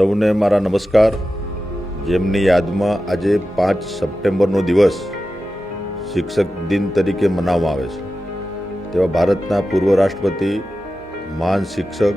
સૌને મારા નમસ્કાર. જેમની યાદમાં આજે પાંચ સપ્ટેમ્બરનો દિવસ શિક્ષક દિન તરીકે મનાવવામાં આવે છે. તેવા ભારતના પૂર્વ રાષ્ટ્રપતિ, મહાન શિક્ષક,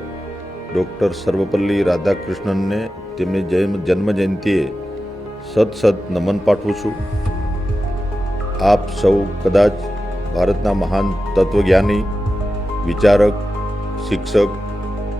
ડૉક્ટર સર્વપલ્લી રાધાકૃષ્ણનને તેમની જન્મ જયંતીએ સત સત નમન પાઠવું છું. આપ સૌ કદાચ ભારતના મહાન તત્વજ્ઞાની, વિચારક, શિક્ષક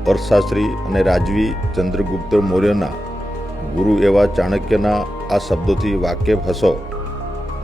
અર્થશાસ્ત્રી અને રાજવી ચંદ્રગુપ્ત મૌર્યના ગુરુ એવા ચાણક્યના આ શબ્દોથી વાકેફ હશો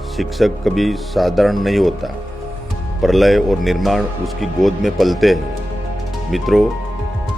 शिक्षक कभी साधारण नहीं होता प्रलय और निर्माण उसकी गोद में पलते हैं મિત્રો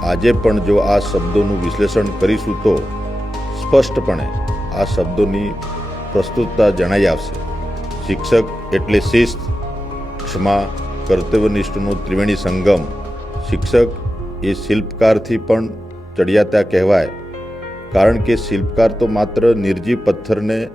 આજે પણ જો આ શબ્દોનું વિશ્લેષણ કરીશું તો સ્પષ્ટપણે આ શબ્દોની પ્રસ્તુતતા જણાઈ આવશે શિક્ષક એટલે શિસ્ત ક્ષમા કર્તવ્યનિષ્ઠનો ત્રિવેણી સંગમ શિક્ષક એ શિલ્પકારથી પણ ચડિયાતા કહેવાય. કારણ કે શિલ્પકાર તો માત્ર નિર્જીવ પથ્થરને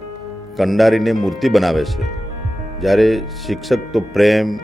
કંડારીને મૂર્તિ બનાવે છે. જ્યારે શિક્ષક તો પ્રેમ,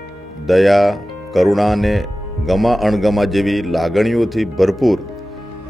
દયા, કરુણા અને ગમા અણગમા જેવી લાગણીઓથી ભરપૂર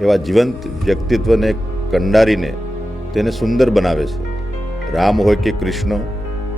એવા જીવંત વ્યક્તિત્વને કંડારીને તેને સુંદર બનાવે છે. રામ હોય કે કૃષ્ણ,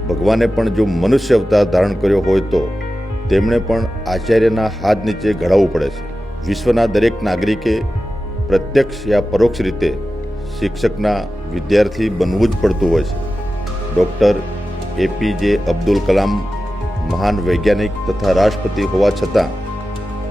ભગવાને પણ જો મનુષ્ય અવતાર ધારણ કર્યો હોય તો, તેમણે પણ આચાર્યના હાથ નીચે ઘડાવવું પડે છે. વિશ્વના દરેક નાગરિકે પ્રત્યક્ષ યા પરોક્ષ રીતે શિક્ષકના વિદ્યાર્થી બનવું જ પડતું હોય છે. ડૉક્ટર એપીજે અબ્દુલ કલામ મહાન વૈજ્ઞાનિક તથા રાષ્ટ્રપતિ હોવા છતાં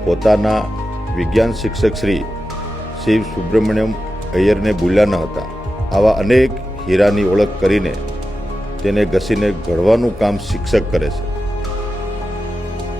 પોતાના વિજ્ઞાન શિક્ષક શ્રી શિવ સુબ્રમણ્યમ અય્યરને ભૂલ્યા ન હતા. આવા અનેક હીરાની ઓળખ કરીને તેને ઘસીને ઘડવાનું કામ શિક્ષક કરે છે.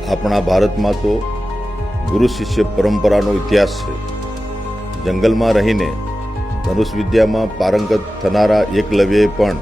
આપણા ભારતમાં તો ગુરુ શિષ્ય પરંપરાનો ઇતિહાસ છે. જંગલમાં રહીને ધનુષ વિદ્યામાં પારંગત થનારા એકલવ્યએ પણ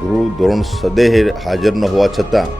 ગુરુ ધોરણ સદેહે હાજર ન હોવા છતાં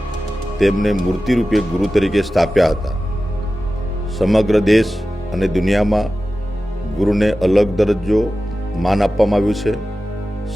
તેમને મૂર્તિરૂપે ગુરુ તરીકે સ્થાપ્યા હતા. સમગ્ર દેશ અને દુનિયામાં ગુરુને અલગ દરજ્જો માન આપવામાં આવ્યું છે.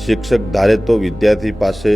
શિક્ષક ધારે તો વિદ્યાર્થી પાસે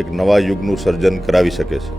એક નવા યુગનું સર્જન કરાવી શકે છે.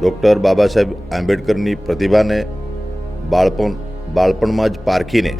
ડૉક્ટર બાબા સાહેબ આંબેડકરની પ્રતિભાને બાળપણ, બાળપણમાં જ પારખીને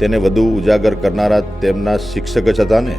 તેને વધુ ઉજાગર કરનારા તેમના શિક્ષક જ હતા ને?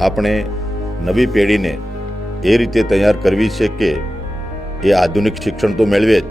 આપણે નવી પેઢીને એ રીતે તૈયાર કરવી છે કે એ આધુનિક શિક્ષણ તો મેળવે જ,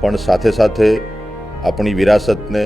પણ સાથે સાથે આપણી વિરાસતને,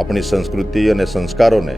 આપણી સંસ્કૃતિ અને સંસ્કારોને,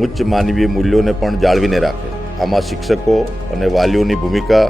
ઉચ્ચ માનવીય મૂલ્યોને પણ જાળવીને રાખે. આમાં શિક્ષકો અને વાલીઓની ભૂમિકા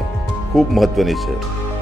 ખૂબ મહત્ત્વની છે.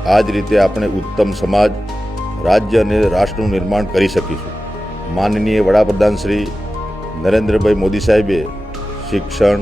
આ જ રીતે આપણે ઉત્તમ સમાજ રાજ્ય અને રાષ્ટ્રનું નિર્માણ કરી શકીશું. માનનીય વડાપ્રધાન શ્રી નરેન્દ્રભાઈ મોદી સાહેબે શિક્ષણ,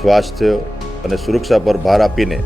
સ્વાસ્થ્ય અને સુરક્ષા પર ભાર આપીને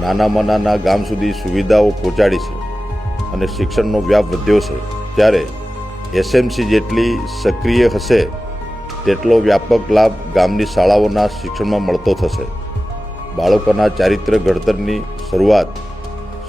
નાનામાં નાના ગામ સુધી સુવિધાઓ પહોંચાડી છે અને શિક્ષણનો વ્યાપ વધ્યો છે. ત્યારે એસએમસી જેટલી સક્રિય હશે, તેટલો વ્યાપક લાભ ગામની શાળાઓના શિક્ષણમાં મળતો થશે. બાળકોના ચારિત્ર ઘડતરની શરૂઆત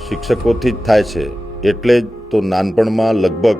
શિક્ષકોથી જ થાય છે. એટલે જ તો નાનપણમાં લગભગ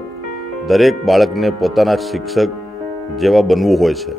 દરેક બાળકને પોતાના શિક્ષક જેવા બનવું હોય છે.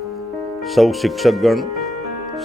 સૌ શિક્ષકગણ,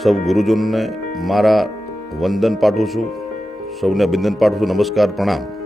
સૌ ગુરુજનને મારા વંદન પાઠવું છું. સૌને અભિનંદન પાઠવું છું. નમસ્કાર, પ્રણામ.